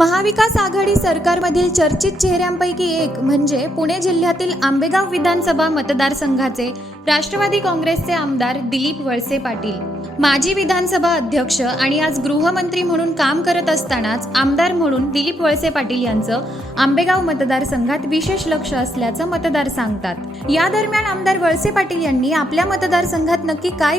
महाविकास आघाडी सरकारमधील चर्चित चेहऱ्यांपैकी एक म्हणजे पुणे जिल्ह्यातील आंबेगाव विधानसभा मतदारसंघाचे राष्ट्रवादी काँग्रेसचे आमदार दिलीप वळसे पाटील. माजी विधानसभा अध्यक्ष आणि आज गृहमंत्री म्हणून काम करत असतानाच आमदार म्हणून दिलीप वळसे पाटील यांचं आंबेगाव मतदारसंघात विशेष लक्ष असल्याचं मतदार सांगतात. या दरम्यान आमदार वळसे पाटील यांनी आपल्या मतदारसंघात नक्की काय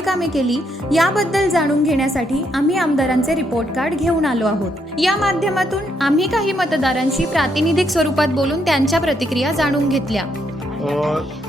कामे केली याबद्दल जाणून घेण्यासाठी आम्ही आमदारांचे रिपोर्ट कार्ड घेऊन आलो आहोत. या माध्यमातून आम्ही काही मतदारांशी प्रातिनिधिक स्वरूपात बोलून त्यांच्या प्रतिक्रिया जाणून घेतल्या.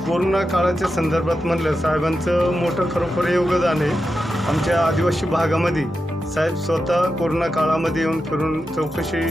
कोरोना काळाच्या संदर्भात म्हणलं साहेबांचं मोठं खरोखर योगदान आहे. आमच्या आदिवासी भागामध्ये साहेब स्वतः कोरोना काळामध्ये येऊन फिरून चौकशी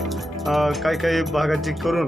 काही काही भागाची करून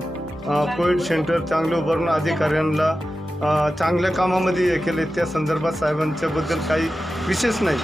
कोविड सेंटर चांगले उभारून अधिकाऱ्यांना चांगल्या कामामध्ये हे केले. त्या संदर्भात साहेबांच्याबद्दल काही विशेष नाही.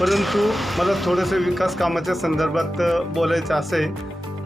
परंतु मला थोडंसं विकास कामाच्या संदर्भात बोलायचं असं आहे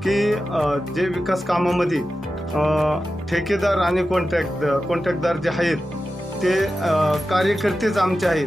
की जे विकास कामामध्ये ठेकेदार आणि कॉन्ट्रॅक्ट कॉन्ट्रॅक्टदार जे आहेत ते कार्यकर्तेच आमचे आहेत.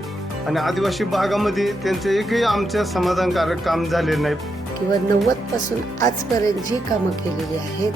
आणि आदिवासी भागामध्ये त्यांचं एकही आमच्या समाधानकारक काम झालेलं नाही. किंवा नव्वदपासून आजपर्यंत जी कामं केलेली आहेत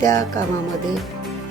त्या कामामध्ये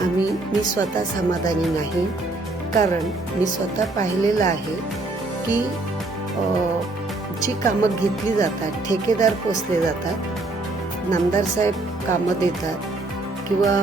आम्ही मी स्वतः समाधानी नाही. कारण मी स्वतः पाहिलेलं आहे की जी कामं घेतली जातात ठेकेदार पोचले जातात नामदार साहेब कामं देतात किंवा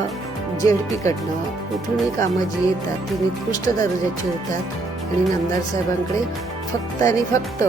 जेडपीकडनं कुठूनही कामं जी येतात ती निकृष्ट दर्जाची होतात आणि नामदार साहेबांकडे फक्त आणि फक्त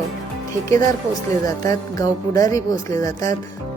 ठेकेदार पोचले जातात गावपुढारी पोचले जातात.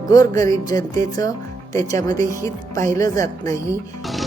गोरगरीब जनतेचं त्याच्यामध्ये हित पाहिलं जात नाही.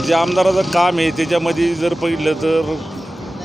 जे आमदाराचं काम आहे त्याच्यामध्ये जर पाहिलं तर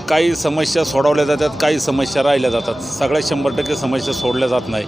काही समस्या सोडवल्या जातात काही समस्या राहिल्या जातात. सगळ्या शंभर टक्के समस्या सोडल्या जात नाही.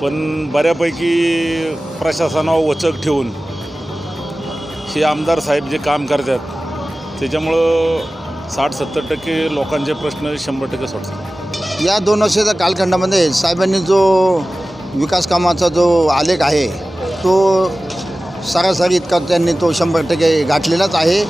पण बऱ्यापैकी प्रशासनावर वचक ठेवून हे आमदार साहेब जे काम करतात त्याच्यामुळं साठ सत्तर टक्के लोकांचे प्रश्न शंभर टक्के सोडतात. या दोन वर्षाच्या कालखंडामध्ये साहेबांनी जो विकास कामाचा जो आलेख आहे तो सरासरी इतका त्यांनी तो शंभर टक्के गाठलेलाच आहे.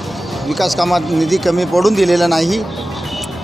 विकास कामात निधी कमी पडून दिलेला नाही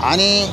आणि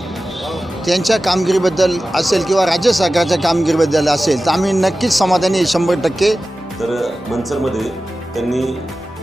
त्यांच्या कामगिरीबद्दल असेल किंवा राज्य सरकारच्या कामगिरीबद्दल असेल तर आम्ही नक्कीच समाधानी शंभर टक्के. तर मनसरमध्ये त्यांनी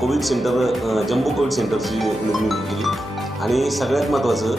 कोविड सेंटर जम्बो कोविड सेंटरची निर्मिती केली. आणि सगळ्यात महत्त्वाचं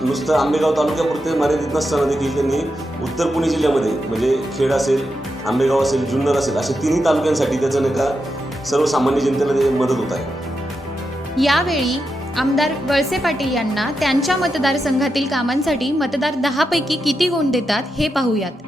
नुसतं आंबेगाव तालुक्यापुरते मर्यादित नसताना देखील त्यांनी उत्तर पुणे जिल्ह्यामध्ये म्हणजे खेड असेल आंबेगाव असेल जुन्नर असेल असे तिन्ही तालुक्यांसाठी त्याचं नाही का सर्वसामान्य जनतेला ते मदत होत आहे. यावेळी आमदार वळसे पाटील यांना त्यांच्या मतदारसंघातील कामांसाठी मतदार दहापैकी किती गुण देतात हे पाहूयात.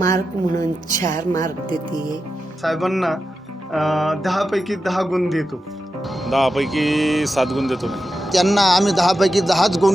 मार्क म्हणून चार मार्क देते. साहेबांना दहापैकी दहा गुण देतो. दहापैकी सात गुण देतो मी. त्यांना आम्ही दहापैकी दहाच गुण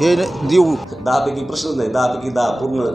हे देऊ. दहापैकी प्रश्नच नाही दहापैकी दहा पूर्ण.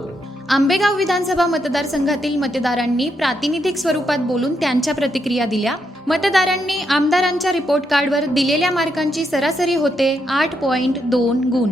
आंबेगाव विधानसभा मतदारसंघातील मतदारांनी प्रातिनिधिक स्वरूपात बोलून त्यांच्या प्रतिक्रिया दिल्या. मतदारांनी आमदारांच्या रिपोर्ट कार्डवर दिलेल्या मार्कांची सरासरी होते आठ पॉईंट दोन गुण.